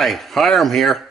Hi, Hiram here.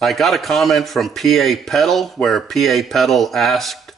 I got a comment from PA Pedal where PA Pedal asked,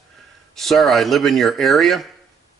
Sir, I live in your area.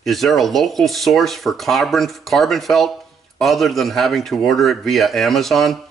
Is there a local source for carbon, carbon felt other than having to order it via Amazon?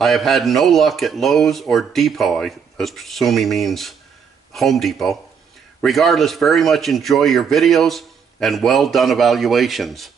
I have had no luck at Lowe's or Depot. I assume he means Home Depot. Regardless, very much enjoy your videos and well done evaluations.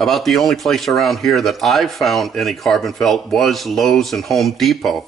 About the only place around here that I've found any carbon felt was Lowe's and Home Depot.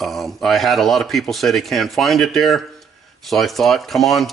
Um, I had a lot of people say they can't find it there, so I thought, come on,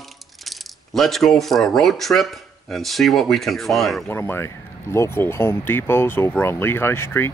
let's go for a road trip and see what we can here find. We one of my local Home Depots over on Lehigh Street.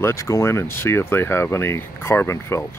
Let's go in and see if they have any carbon felt.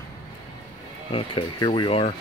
Okay, here we are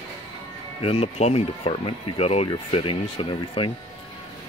in the plumbing department. You got all your fittings and everything.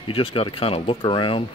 You just got to kind of look around.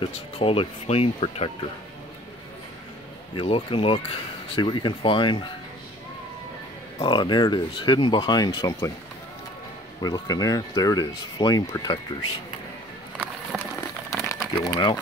It's called a flame protector. You look and look, see what you can find. Oh, and there it is, hidden behind something. We look in there, there it is, flame protectors. Get one out.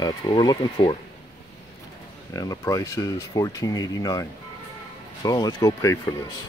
That's what we're looking for. And the price is $14.89. So let's go pay for this.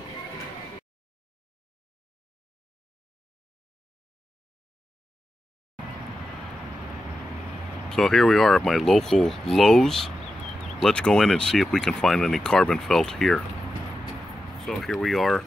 So here we are at my local Lowe's. Let's go in and see if we can find any carbon felt here. So here we are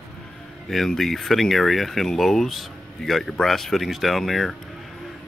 in the fitting area in Lowe's. You got your brass fittings down there,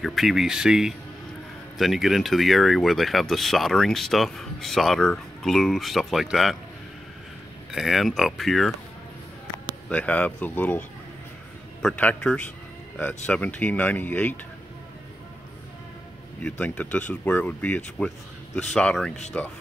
your PVC. Then you get into the area where they have the soldering stuff, solder, glue, stuff like that. And up here, they have the little protectors at 17.98. You'd think that this is where it would be. It's with the soldering stuff.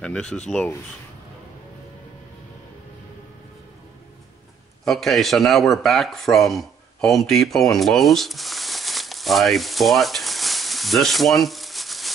And this is Lowe's. Okay, so now we're back from Home Depot and Lowe's. I bought this one.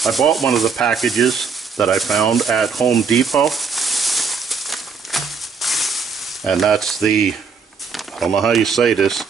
I bought one of the packages that I found at Home Depot. And that's the, I don't know how you say this,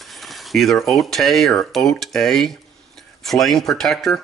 either Ote or Oat A flame protector.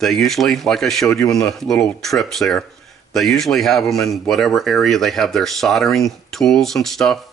They usually, like I showed you in the little trips there, they usually have them in whatever area they have their soldering tools and stuff.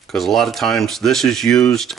Because a lot of times this is used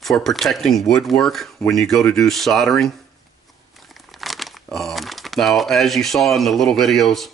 for protecting woodwork when you go to do soldering. Um, now, as you saw in the little videos,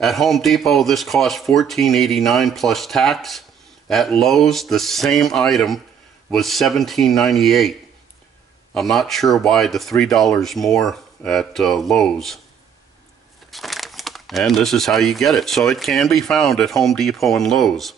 at Home Depot this cost $14.89 plus tax. At Lowe's, the same item was $17.98. I'm not sure why the $3 more at uh, Lowe's. And this is how you get it. So it can be found at Home Depot and Lowe's.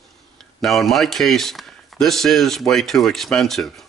Now in my case, this is way too expensive.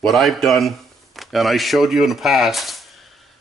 What I've done, and I showed you in the past,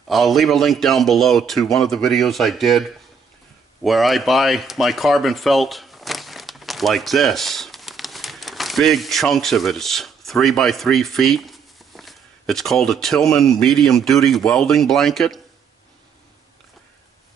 I'll leave a link down below to one of the videos I did where I buy my carbon felt like this. Big chunks of it. It's three by three feet. It's called a Tillman medium duty welding blanket.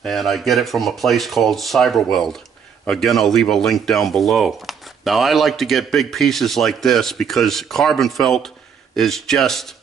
And I get it from a place called Cyberweld. Again, I'll leave a link down below. Now I like to get big pieces like this because carbon felt is just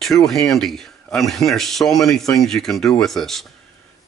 too handy. I mean, there's so many things you can do with this.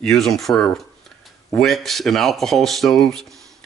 Use them for wicks and alcohol stoves.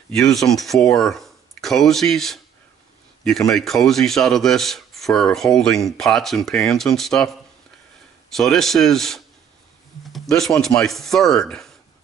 Use them for cozies. You can make cozies out of this for holding pots and pans and stuff. So this is, this one's my third,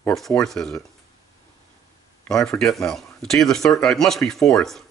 or fourth is it? Oh, I forget now. It's either third, it must be fourth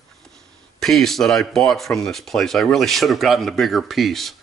piece that I bought from this place. I really should have gotten the bigger piece,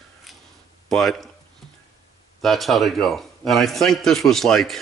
but that's how they go. And I think this was like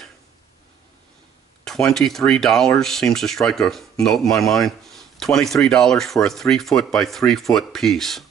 $23, seems to strike a note in my mind. $23 for a three foot by three foot piece.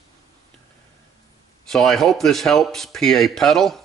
So I hope this helps PA Pedal.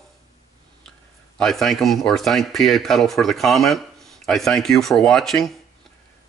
I thank him or thank PA Pedal for the comment. I thank you for watching.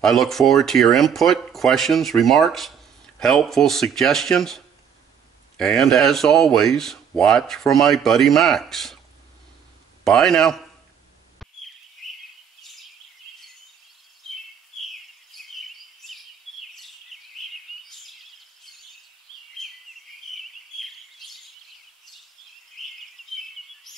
I look forward to your input, questions, remarks, helpful suggestions. And as always, watch for my buddy Max. Bye now.